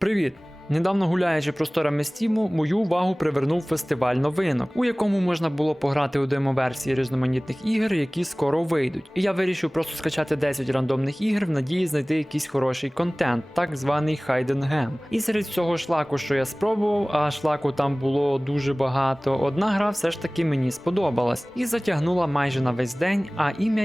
Привіт! Недавно гуляючи просторами стіму, мою увагу привернув фестиваль новинок, у якому можна було пограти у демо-версії різноманітних ігор, які скоро вийдуть. І я вирішив просто скачати 10 рандомних ігр в надії знайти якийсь хороший контент, так званий Gem. І серед цього шлаку, що я спробував, а шлаку там було дуже багато, одна гра все ж таки мені сподобалась і затягнула майже на весь день, а ім'я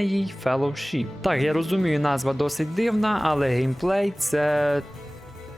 їй Fellowship. Так, я розумію, назва досить дивна, але геймплей це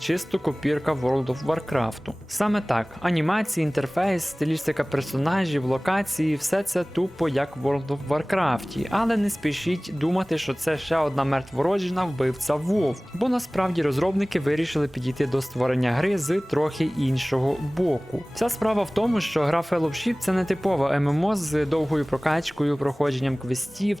чисто копірка World of Warcraft. Саме так: анімації, інтерфейс, стилістика персонажів, локації, все це тупо як World of Warcraft. Але не спішіть думати, що це ще одна мертвороджена вбивця WoW, бо насправді розробники вирішили підійти до створення гри з трохи іншого боку. Вся справа в тому, що гра Fellowship це не типова ММО з довгою прокачкою, проходженням квестів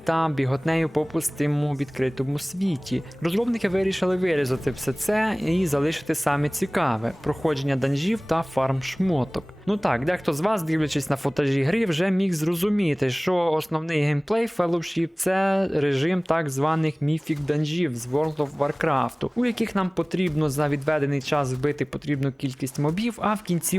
та біготнею по пустимому відкритому світі. Розробники вирішили вирізати все це і залишити саме цікаве проходження данжів та фарм шмоток. Ну так, дехто з вас, дивлячись на футажі гри, вже міг зрозуміти, що основний геймплей Fellowship – це режим так званих міфік данжів з World of Warcraft, у яких нам потрібно за відведений час вбити потрібну кількість мобів, а в кінці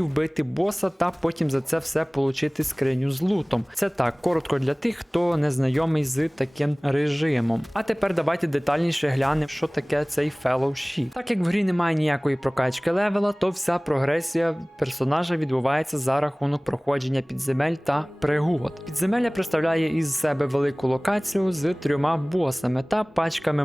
вбити боса та потім за це все получити скриню з лутом. Це так, коротко для тих, хто не знайомий з таким режимом. А тепер давайте детальніше глянемо, що таке цей Fellowship. Так як в грі немає ніякої прокачки левела, то вся прогресія персонажа відбувається за рахунок проходження підземель та пригод. Підземелля представляє із себе велику локацію з трьома босами та пачками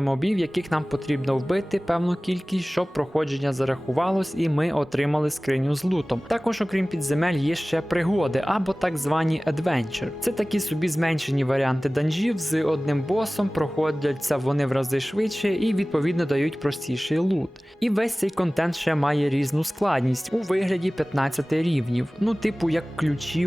мобів, яких нам потрібно вбити певну кількість, щоб проходження зарахувалось і ми отримали скриню з лутом. Також, окрім підземель, є ще пригоди або так звані adventure. Це такі собі зменшені варіанти данжів з одним босом, проходяться вони в рази швидше і відповідно дають простіший лут. І весь цей контент ще має різну складність у вигляді 15 рівнів, ну типу як ключі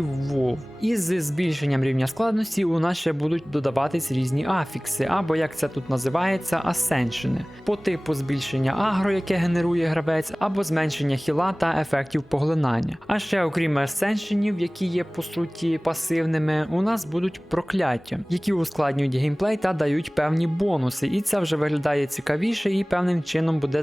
в. І з збільшенням рівня складності у нас ще будуть додаватись різні афікси, або як це тут називається, асеншени, по типу збільшення агро, яке генерує гравець, або зменшення хіла та ефектів поглинання. А ще окрім асеншенів, які є по суті пасивними, у нас будуть прокляття, які ускладнюють геймплей та дають певні бонуси, і це вже виглядає цікавіше і певним чином буде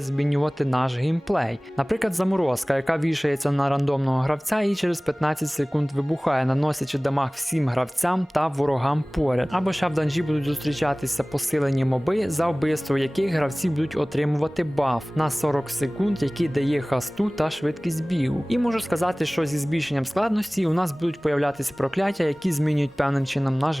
змінювати наш геймплей. Наприклад, заморозка, яка вішається на рандомного гравця і через 15 секунд вибухає, наносячи дамаг всім гравцям та ворогам поряд. Або ще в данжі будуть зустрічатися посилені моби, за вбивство яких гравці будуть отримувати баф на 40 секунд, який дає хасту та швидкість бігу. І можу сказати, що зі збільшенням складності у нас будуть появлятися прокляття, які змінюють певним чином наш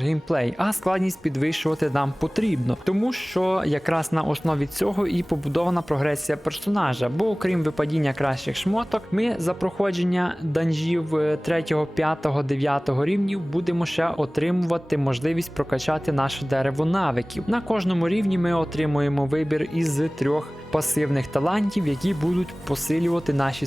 геймплей, а складність підвищувати нам потрібно, тому що якраз на основі цього і побудована прогресія персонажа. Бо окрім випадіння кращих шмоток, ми за проходження данжів 3, 5, 9 рівнів будемо ще отримувати можливість прокачати наше дерево навиків. На кожному рівні ми отримуємо вибір із трьох пасивних талантів, які будуть посилювати наші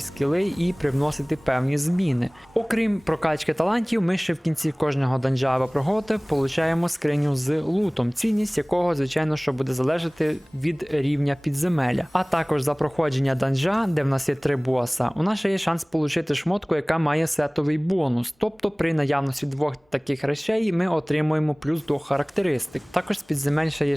скіли і привносити певні зміни. Окрім прокачки талантів, ми ще в кінці кожного данжа або пригоди получаємо скриню з лутом, цінність якого, звичайно, що буде залежати від рівня підземелля. А також за проходження данжа, де в нас є три боса, у нас ще є шанс отримати шмотку, яка має сетовий бонус. Тобто при наявності двох таких речей ми отримуємо плюс до характеристик. Також з підземель ще є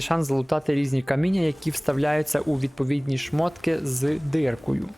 шанс залутати різні каміння, які вставляються у відповідні шмотки з диркою.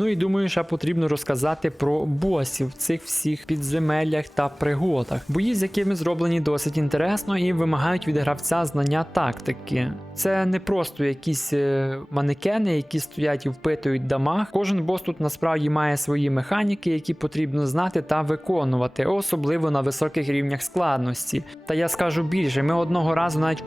Ну і думаю, ще потрібно розказати про босів в цих всіх підземеллях та пригодах. Бої, з якими зроблені досить інтересно і вимагають від гравця знання тактики. Це не просто якісь е, манекени, які стоять і впитують дамаг. Кожен бос тут насправді має свої механіки, які потрібно знати та виконувати, особливо на високих рівнях складності. Та я скажу більше, ми одного разу навіть в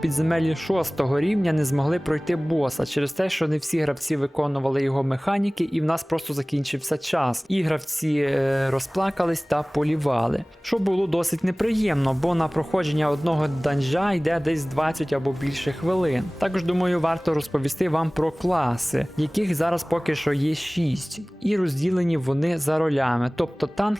підземеллі 6 рівня не змогли пройти боса через те, що не всі гравці виконували його механіки, і в нас просто закінчився час. І гравці е, розплакались та полівали. Що було досить неприємно, бо на проходження одного данжа йде десь 20 або більше хвилин. Також думаю, варто розповісти вам про класи, яких зараз поки що є 6, і розділені вони за ролями, тобто танк,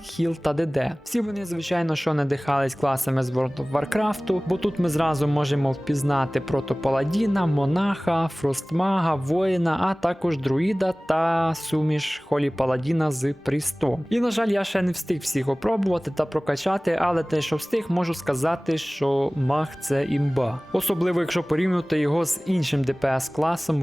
хіл та ДД. Всі вони, звичайно, що надихались класами з World of Warcraft, бо тут ми зразу можемо впізнати протопаладіна, монаха, фростмага, воїна, а також друїда та суміш ніж Холі Паладіна з Прістом. І на жаль, я ще не встиг всіх опробувати та прокачати, але те, що встиг, можу сказати, що маг це імба. Особливо, якщо порівнювати його з іншим ДПС класом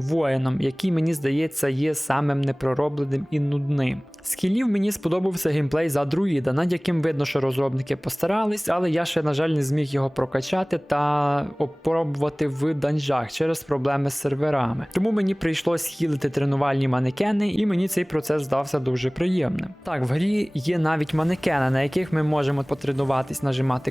воїном, який мені здається є самим непроробленим і нудним. З хілів мені сподобався геймплей за друїда, над яким видно, що розробники постарались, але я ще, на жаль, не зміг його прокачати та опробувати в данжах через проблеми з серверами. Тому мені прийшлось хілити тренувальні манекени, і мені цей процес здався дуже приємним. Так, в грі є навіть манекени, на яких ми можемо потренуватись, нажимати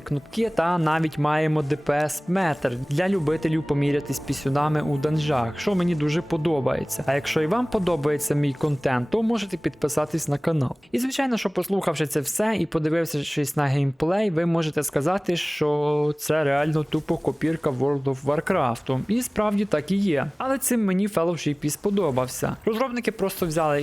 кнопки, та навіть маємо ДПС метр для любителів помірятись пісюнами у данжах, що мені дуже подобається. А якщо і вам подобається мій контент, то можете підписатись на канал. І звичайно, що послухавши це все і подивившись на геймплей, ви можете сказати, що це реально тупо копірка World of Warcraft. І справді так і є. Але цим мені Fellowship і сподобався. Розробники просто взяли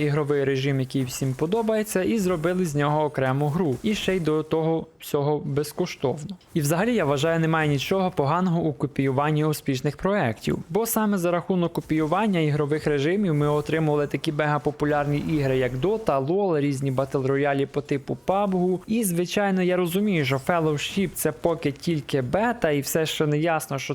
ігровий режим, який всім подобається, і зробили з нього окрему гру. І ще й до того всього безкоштовно. І взагалі я вважаю, немає нічого поганого у копіюванні успішних проєктів. Бо саме за рахунок копіювання ігрових режимів ми отримували такі мегапопулярні ігри, як Dota, LoL, різні батл роялі по типу PUBG. І звичайно, я розумію, що Fellowship це поки тільки бета, і все ще не ясно, що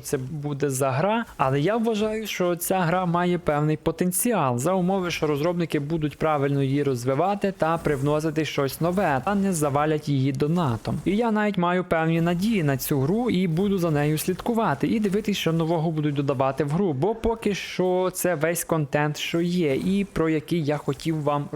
це буде за гра. Але я вважаю, що ця гра має певний потенціал за умови, що розробники будуть правильно її розвивати та привносити щось нове, та не завалять її донатом. І я навіть маю певні надії на цю гру і буду за нею слідкувати і дивитись, що нового будуть додавати в гру. Бо поки що це весь контент, що є, і про який я хотів вам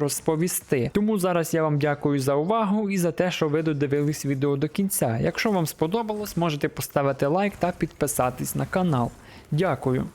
розповісти. Тому зараз я вам дякую за увагу і за те, що ви додивились відео до кінця. Якщо вам сподобалось, можете поставити лайк та підписатись на канал. Дякую.